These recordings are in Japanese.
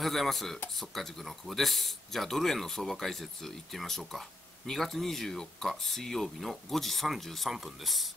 おはようございます。速稼塾の久保です。じゃあドル円の相場解説いってみましょうか。2月24日水曜日の5時33分です、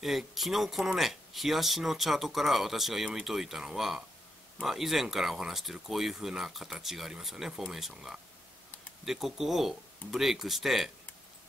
えー、昨日このね冷やしのチャートから私が読み解いたのはまあ、以前からお話しているこういう風な形がありますよねフォーメーションが。でここをブレイクして、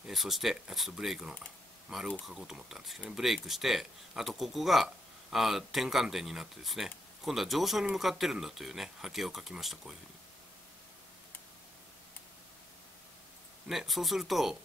えー、そしてちょっとブレイクの丸を書こうと思ったんですけどね。ブレイクしてあとここがあ転換点になってですね。今度は上昇に向かってるんだというね波形を書きましたこういうふうに。ねそうすると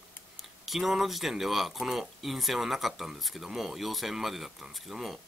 昨日の時点ではこの陰線はなかったんですけども陽線までだったんですけども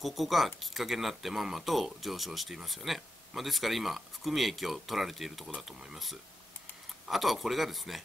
ここがきっかけになってまんまと上昇していますよね、まあ、ですから今含み益を取られているところだと思います。あとはこれがですね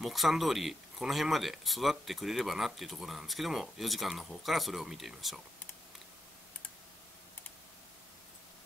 木算通りこの辺まで育ってくれればなっていうところなんですけども4時間の方からそれを見てみましょう。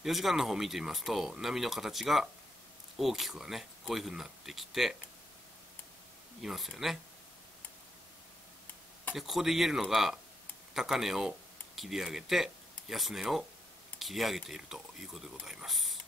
4時間の方を見てみますと波の形が大きくはねこういうふうになってきていますよね。でここで言えるのが高値を切り上げて安値を切り上げているということでございます。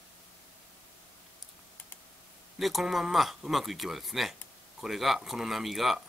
でこのまんまうまくいけばですねこれがこの波が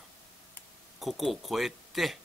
ここを超えて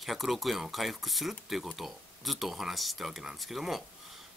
106円を回復するっていうことをずっとお話ししたわけなんですけども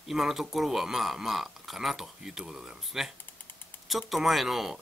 今のところはまあまあかなというところでございますね。ちょっと前の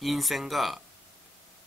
陰線が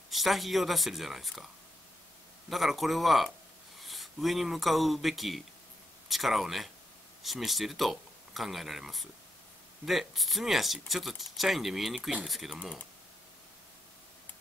下髭を出してるじゃないですか。だからこれは上に向かうべき力をね示していると考えられます。で包み足ちょっとちっちゃいんで見えにくいんですけども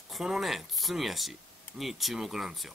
このね包み足に注目なんですよ、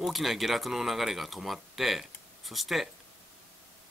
うん、大きな下落の流れが止まってそして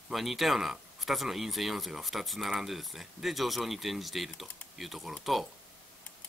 まあ、似たような2つの陰線4線が2つ並んでですね。で上昇に転じているというところと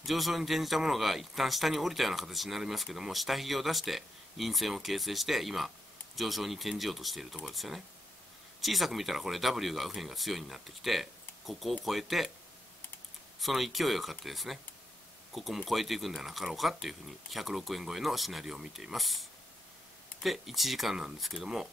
上昇に転じたものが一旦下に降りたような形になりますけども下髭を出して陰線を形成して今上昇に転じようとしているところですよね。小さく見たらこれ W が右辺が強いになってきてここを超えてその勢いを買ってですねここも超えていくんではなかろうかっていうふうに106円超えのシナリオを見ています。で1時間なんですけども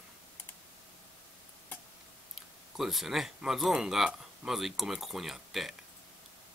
こうですよね、まあ、ゾーンがまず1個目ここにあって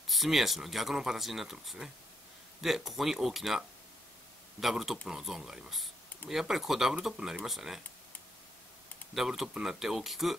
包み足の逆の形になってますね。でここに大きなダブルトップのゾーンがあります。やっぱりこうダブルトップになりましたね。ダブルトップになって大きく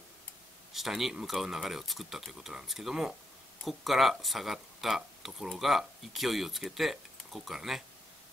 下に向かう流れを作ったということなんですけどもここから下がったところが勢いをつけてここからね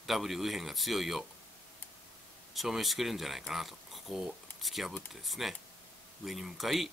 W 右辺が強いを証明してくれるんじゃないかなとここを突き破ってですね上に向かい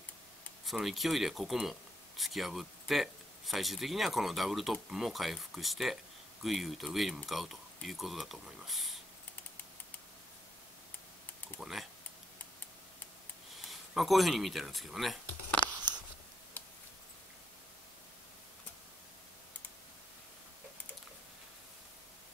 その勢いでここも突き破って最終的にはこのダブルトップも回復してぐいぐいと上に向かうということだと思います。ここね。まあこういうふうに見てるんですけどね。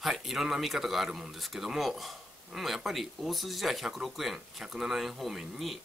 はいいろんな見方があるもんですけどももうやっぱり大筋では106円107円方面に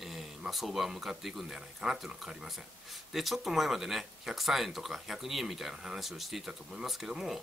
えー、まあ、相場は向かっていくんではないかなというのは変わりません。でちょっと前までね103円とか102円みたいな話をしていたと思いますけども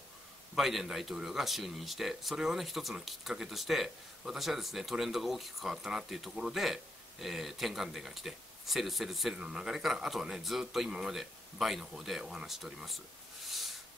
バイデン大統領が就任してそれをね一つのきっかけとして私はですねトレンドが大きく変わったなっていうところで、えー、転換点が来て sell sell sell の流れからあとはねずっと今まで buy の方でお話しております、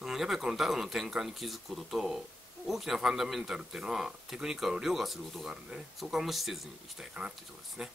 うん、やっぱりこのダウの転換に気づくことと大きなファンダメンタルっていうのはテクニカルを凌駕することがあるんでねそこは無視せずにいきたいかなっていうところですね。